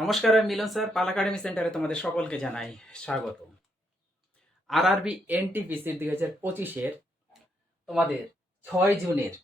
নমস্কার, আমি মিলন স্যার, পাল একাডেমি সেন্টারে তোমাদের সকলকে জানাই স্বাগত আর আরবি এনটিপিসির দুই হাজার পঁচিশের তোমাদের ছয় জুনের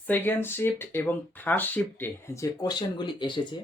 সেকেন্ড শিফট এবং থার্ড শিফটে যে কোশ্চেনগুলি এসেছে,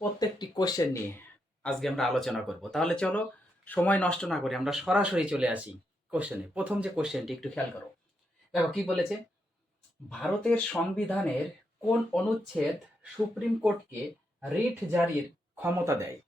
প্রত্যেকটি কোশ্চেন নিয়ে আজকে আমরা আলোচনা করব। তাহলে চলো, সময় নষ্ট না করে আমরা সরাসরি চলে আসি কোশ্চেনে প্রথম যে কোশ্চেনটি একটু খেয়াল করো। দেখো, কি বলেছে? ভারতের সংবিধানের কোন অনুচ্ছেদ সুপ্রিম কোর্টকে রিট জারির ক্ষমতা দেয়।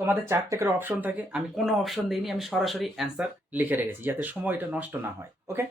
তোমাদের চারটে করে অপশন থাকে, আমি কোনো অপশন দিইনি, আমি সরাসরি অ্যান্সার লিখে রেখেছি, যাতে সময়টা নষ্ট না হয় ওকে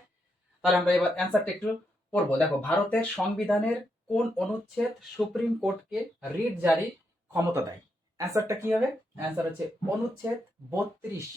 তাহলে আমরা এবার অ্যান্সারটা একটু পড়ব। দেখো, ভারতের সংবিধানের কোন অনুচ্ছেদ সুপ্রিম কোর্টকে রিট জারির ক্ষমতা দেয়? অ্যান্সারটা কি হবে? অ্যান্সার হচ্ছে অনুচ্ছেদ বত্রিশ।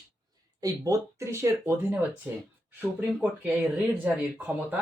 এই বত্রিশের অধীনে হচ্ছে সুপ্রিম কোর্টকে এই রিট জারির ক্ষমতা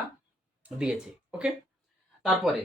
দিয়েছে ওকে তারপরে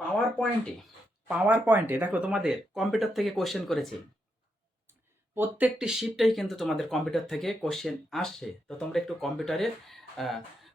পাওয়ার পয়েন্টে পাওয়ার পয়েন্টে দেখো তোমাদের কম্পিউটার থেকে কোশ্চেন করেছে। প্রত্যেকটি শিফটেই কিন্তু তোমাদের কম্পিউটার থেকে কোশ্চেন আসছে তো তোমরা একটু কম্পিউটারে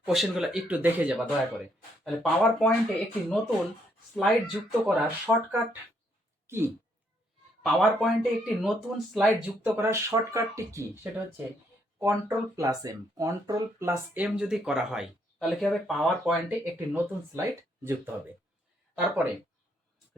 কোশ্চেনগুলো একটু দেখে যাবা, দয়া করে। তাহলে পাওয়ার পয়েন্টে একটি নতুন স্লাইড যুক্ত করার শর্টকাট কি? পাওয়ার পয়েন্টে একটি নতুন স্লাইড যুক্ত করার শর্টকাটটি কি? সেটা হচ্ছে control plus M control plus M যদি করা হয়, তাহলে কি হবে? পাওয়ার পয়েন্টে একটি নতুন স্লাইড যুক্ত হবে। তারপরে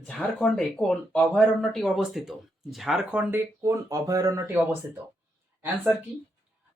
ঝাড়খণ্ডে কোন অভয়ারণ্যটি অবস্থিত? ঝাড়খণ্ডে কোন অভয়ারণ্যটি অবস্থিত? অ্যান্সার কি?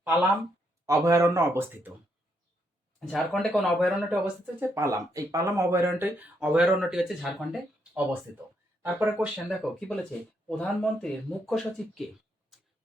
পালাম, অভয়ারণ্য অবস্থিত। ঝাড়খণ্ডে কোন অভয়ারণ্যটি অবস্থিত হচ্ছে? পালাম। এই পালাম অভয়ারণ্যটি অভয়ারণ্যটি হচ্ছে ঝাড়খণ্ডে অবস্থিত। তারপরে কোশ্চেন দেখো, কি বলেছে? প্রধানমন্ত্রীর মুখ্য সচিব কে?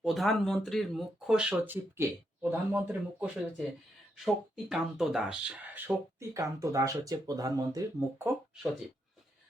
প্রধানমন্ত্রীর মুখ্য সচিব কে? প্রধানমন্ত্রীর মুখ্য সচিব হচ্ছে শক্তিকান্ত দাস। শক্তিকান্ত দাস হচ্ছে প্রধানমন্ত্রীর মুখ্য সচিব।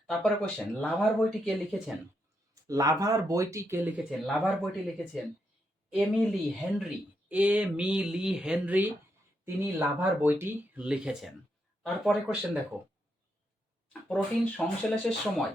তারপরে কোশ্চেন লাভার বইটি কে লিখেছেন? লাভার বইটি কে লিখেছেন? লাভার বইটি লিখেছেন এমিলি হেনরি এমিলি হেনরি, তিনি লাভার বইটি লিখেছেন। তারপরে কোশ্চেন দেখো, প্রোটিন সংশ্লেষের সময়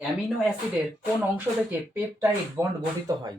অ্যামিনো অ্যাসিডের কোন অংশ থেকে পেপটাইড বন্ড গঠিত হয়?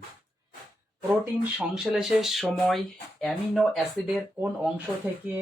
প্রোটিন সংশ্লেষের সময় অ্যামিনো অ্যাসিডের কোন অংশ থেকে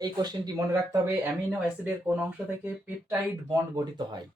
এই কোশ্চেনটি মনে রাখতে হবে, অ্যামিনো অ্যাসিডের কোন অংশ থেকে পেপটাইড বন্ড গঠিত হয়?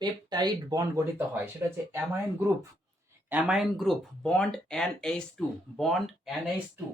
পেপটাইড বন্ড গঠিত হয়, সেটা হচ্ছে amine group. Amine group, bond N H two, bond N H two,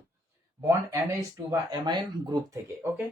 bond N H two বা অ্যামাইন গ্রুপ থেকে, ওকে?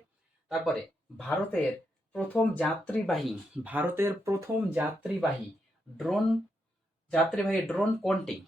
তারপরে, ভারতের প্রথম যাত্রীবাহী, ভারতের প্রথম যাত্রীবাহী ড্রোন যাত্রীবাহী ড্রোন কোনটি?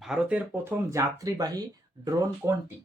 ভারতের প্রথম যাত্রীবাহী ড্রোন কোনটি?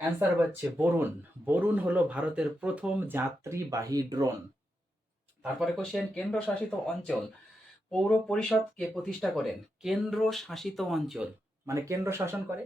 অ্যান্সার হচ্ছে বরুণ। বরুণ হলো ভারতের প্রথম যাত্রীবাহী ড্রোন। তারপরে কোশ্চেন কেন্দ্র শাসিত অঞ্চল পৌর পরিষদ কে প্রতিষ্ঠা করেন। কেন্দ্র শাসিত অঞ্চল মানে কেন্দ্র শাসন করে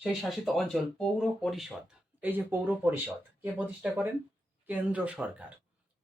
সেই শাসিত অঞ্চল পৌর পরিষদ। এই যে পৌর পরিষদ, কে প্রতিষ্ঠা করেন? কেন্দ্র সরকার।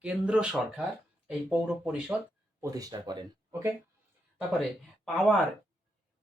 কেন্দ্র সরকার এই পৌর পরিষদ প্রতিষ্ঠা করেন। ওকে তারপরে power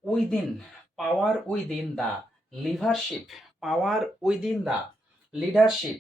within power within the leadership power within the leadership.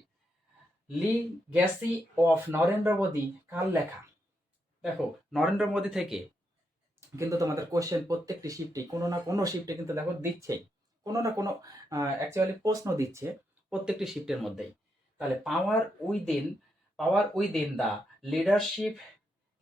Legacy of Narendra Modi, কার লেখা? দেখো, নরেন্দ্র মোদী থেকে কিন্তু তোমাদের কোশ্চেন প্রত্যেকটি শিফটে কোনো না কোনো শিফটে কিন্তু দেখো দিচ্ছেই। কোনো না কোনো অ্যাকচুয়ালি প্রশ্ন দিচ্ছে প্রত্যেকটি শিফটের মধ্যেই। তাহলে power within power within the leadership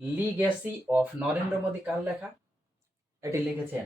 legacy of Narendra Modi কার লেখা? এটি লিখেছেন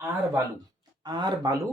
আর বালু। আর বালু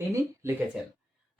তিনি লিখেছেন।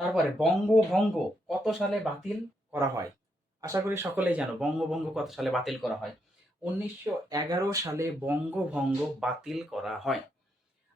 তারপরে বঙ্গভঙ্গ কত সালে বাতিল করা হয়? আশা করি সকলেই জানো, বঙ্গভঙ্গ কত সালে বাতিল করা হয়? উনিশশো এগারো সালে বঙ্গভঙ্গ বাতিল করা হয়।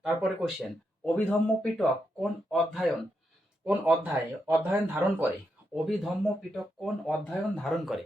তারপরে কোশ্চেন অভিধম্ম পিটক কোন অধ্যায়ন, কোন অধ্যায়, অধ্যয়ন ধারণ করে? অভিধম্ম পিটক কোন অধ্যায়ন ধারণ করে?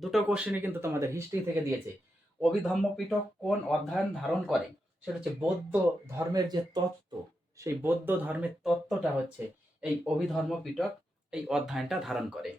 দুটো কোশ্চেনই কিন্তু তোমাদের হিস্ট্রি থেকে দিয়েছে। অভিধম্ম পিটক কোন অধ্যয়ন ধারণ করে? সেটা হচ্ছে বৌদ্ধ ধর্মের যে তত্ত্ব, সেই বৌদ্ধ ধর্মের তত্ত্বটা হচ্ছে এই অভিধর্ম পিটক এই অধ্যায়নটা ধারণ করে।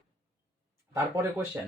তারপরে কোশ্চেন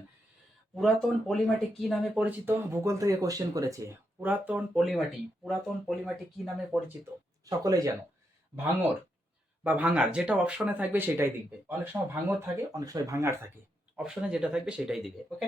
পুরাতন পলিমাটি কি নামে পরিচিত? ভূগোল থেকে কোশ্চেন করেছে। পুরাতন পলিমাটি পুরাতন পলিমাটি কি নামে পরিচিত? সকলেই জানো। ভাঙর বা ভাঙার, যেটা অপশনে থাকবে সেটাই দিবে অনেক সময় ভাঙর থাকে, অনেক সময় ভাঙার থাকে। অপশনে যেটা থাকবে সেটাই দিবে ওকে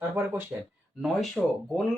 তারপরে কোশ্চেন নয়শো গোল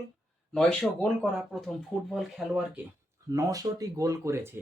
নয়শো গোল করা প্রথম ফুটবল খেলোয়াড়কে নশোটি গোল করেছে।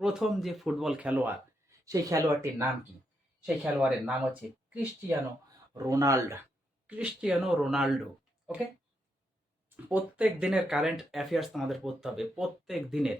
প্রথম যে ফুটবল খেলোয়াড় সেই খেলোয়াড়টির নাম কি? সেই খেলোয়াড়ের নাম হচ্ছে Cristiano Ronaldo. Cristiano Ronaldo okay প্রত্যেক দিনের কারেন্ট অ্যাফেয়ার্স তোমাদের পড়তে হবে, প্রত্যেক দিনের।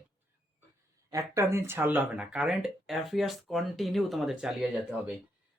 একটা দিন ছাড়লে হবে না কারেন্ট অ্যাফেয়ার্স কন্টিনিউ তোমাদের চালিয়ে যেতে হবে।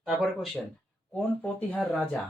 তারপরে কোশ্চেন কোন প্রতিহার রাজা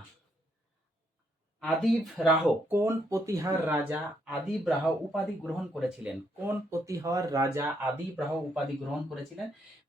আদিব রাহ, কোন প্রতিহার রাজা আদিব রাহ উপাধি গ্রহণ করেছিলেন? কোন প্রতিহার রাজা আদিব রাহ উপাধি গ্রহণ করেছিলেন?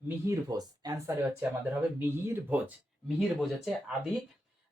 মিহির ভোজ। অ্যান্সারে হচ্ছে আমাদের হবে মিহির ভোজ। মিহির ভোজ হচ্ছে আদি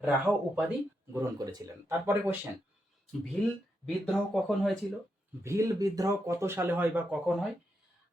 রাহ উপাধি গ্রহণ করেছিলেন। তারপরে কোশ্চেন ভিল বিদ্রোহ কখন হয়েছিল? ভিল বিদ্রোহ কত সালে হয় বা কখন হয়?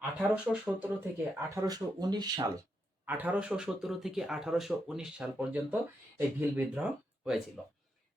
আঠারোশো সতেরো থেকে আঠারোশো উনিশ সাল, আঠারোশো সতেরো থেকে আঠারোশো উনিশ সাল পর্যন্ত এই ভিল বিদ্রোহ হয়েছিল।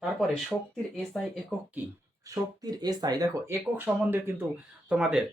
তারপরে শক্তির এসআই একক কি? শক্তির এসআই দেখো, একক সম্বন্ধে কিন্তু তোমাদের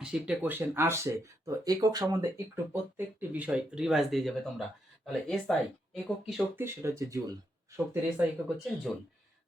শিফটে কোশ্চেন আসছে। তো একক সম্বন্ধে একটু প্রত্যেকটি বিষয় রিভাইজ দিয়ে যাবে তোমরা। তাহলে এসআই একক কি শক্তির সেটা হচ্ছে জুল। শক্তির এসআই একক হচ্ছে জুল।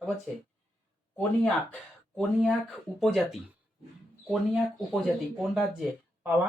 তারপর হচ্ছে কোনিয়াক কোনিয়াক উপজাতি। কোনিয়াক উপজাতি কোন রাজ্যে পাওয়া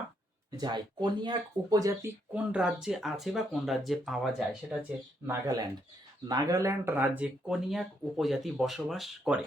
যায়? কোনিয়াক উপজাতি কোন রাজ্যে আছে বা কোন রাজ্যে পাওয়া যায়? সেটা হচ্ছে নাগাল্যান্ড। নাগাল্যান্ড রাজ্যে কোনিয়াক উপজাতি বসবাস করে।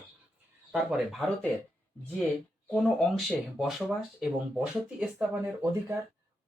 তারপরে ভারতের যে কোনো অংশে বসবাস এবং বসতি স্থাপনের অধিকার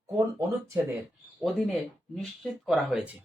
কোন অনুচ্ছেদের অধীনে নিশ্চিত করা হয়েছে?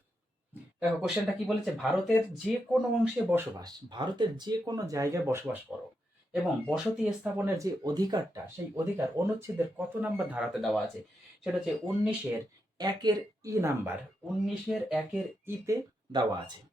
দেখো কোশ্চেনটা কি বলেছে? ভারতের যে কোনো অংশে বসবাস, ভারতের যে কোনো জায়গায় বসবাস করো এবং বসতি স্থাপনের যে অধিকারটা, সেই অধিকার অনুচ্ছেদের কত নাম্বার ধারাতে দেওয়া আছে? সেটা হচ্ছে উনিশের একের ই নাম্বার, উনিশের একের ইতে দেওয়া আছে।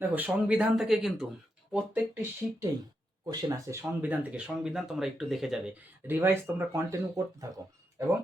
দেখো, সংবিধান থেকে কিন্তু প্রত্যেকটি শিফটেই কোশ্চেন আছে সংবিধান থেকে, সংবিধান তোমরা একটু দেখে যাবে। রিভাইজ তোমরা কন্টিনিউ করতে থাকো এবং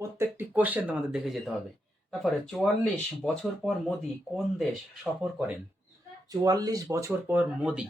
প্রত্যেকটি কোশ্চেন তোমাদের দেখে যেতে হবে। তারপরে, চুয়াল্লিশ বছর পর মোদি কোন দেশ সফর করেন? চুয়াল্লিশ বছর পর মোদি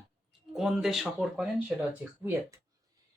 কোন দেশ সফর করেন? সেটা হচ্ছে কুয়েত।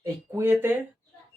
এই কুয়েতে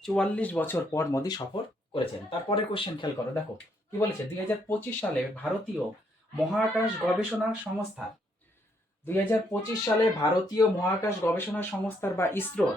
চুয়াল্লিশ বছর পর মোদি সফর করেছেন। তারপরে কোশ্চেন খেয়াল করো, দেখো, কি বলেছে? দুই হাজার পঁচিশ সালে ভারতীয় মহাকাশ গবেষণা সংস্থা দুই হাজার পঁচিশ সালে ভারতীয় মহাকাশ গবেষণা সংস্থার বা ইসরোর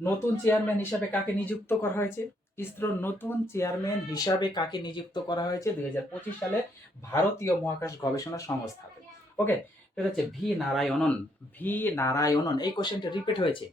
নতুন চেয়ারম্যান হিসাবে কাকে নিযুক্ত করা হয়েছে? ইসরোর নতুন চেয়ারম্যান হিসাবে কাকে নিযুক্ত করা হয়েছে? দুই হাজার পঁচিশ সালে ভারতীয় মহাকাশ গবেষণা সংস্থাতে ওকে এটা হচ্ছে ভি নারায়ণন ভি নারায়ণন। এই কোশ্চেনটা রিপিট হয়েছে।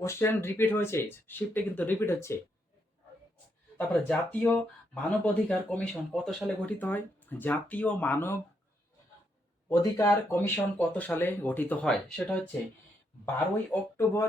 কোশ্চেন রিপিট হয়েছে শিফটে কিন্তু রিপিট হচ্ছে। তারপরে জাতীয় মানব অধিকার কমিশন কত সালে গঠিত হয়? জাতীয় মানব অধিকার কমিশন কত সালে গঠিত হয়? সেটা হচ্ছে বারোই অক্টোবর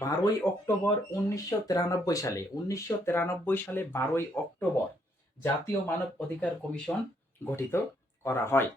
বারোই অক্টোবর উনিশশো তিরানব্বই সালে। উনিশশো তিরানব্বই সালে বারোই অক্টোবর জাতীয় মানব অধিকার কমিশন গঠিত করা হয়।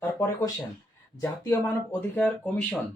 তারপরে কোশ্চেন জাতীয় মানব অধিকার কমিশন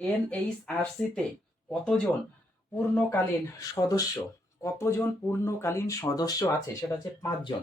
এনএইচআরসিতে কতজন পূর্ণকালীন সদস্য? কতজন পূর্ণকালীন সদস্য আছে? সেটা হচ্ছে পাঁচজন।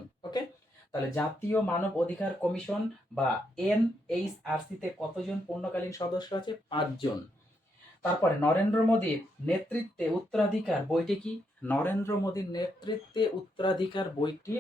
তাহলে জাতীয় মানব অধিকার কমিশন বা এনএইচআরসিতে কতজন পূর্ণকালীন সদস্য আছে? পাঁচজন। তারপরে নরেন্দ্র মোদীর নেতৃত্বে উত্তরাধিকার বইটি কি? নরেন্দ্র মোদীর নেতৃত্বে উত্তরাধিকার বইটি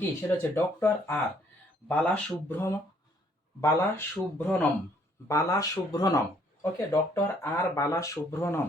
কি? সেটা হচ্ছে ডক্টর আর বালা সুব্রম বালা সুব্রনম বালা ওকে, ডক্টর আর বালা সুব্রনম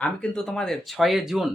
আমি কিন্তু তোমাদের ছয়ে June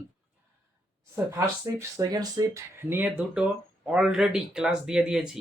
first shift second shift নিয়ে দুটো অলরেডি ক্লাস দিয়ে দিয়েছি,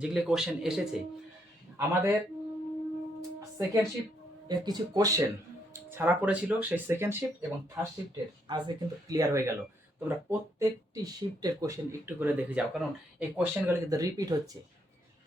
যেগুলি কোশ্চেন এসেছে। আমাদের সেকেন্ড শিফট এর কিছু কোশ্চেন ছাড়া পড়েছিল, সেই সেকেন্ড শিফট এবং থার্ড শিফটের আজকে কিন্তু ক্লিয়ার হয়ে গেল। তোমরা প্রত্যেকটি শিফটের কোশ্চেন একটু করে দেখে যাও, কারণ এই কোশ্চেনগুলো কিন্তু রিপিট হচ্ছে।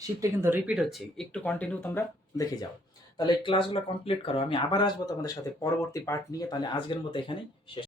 শিফটে কিন্তু রিপিট হচ্ছে, একটু কন্টিনিউ তোমরা দেখে যাও। তাহলে ক্লাসগুলো কমপ্লিট করো, আমি আবার আসব তোমাদের সাথে পরবর্তী পার্ট নিয়ে, তাহলে আজকের মতো এখানে শেষ।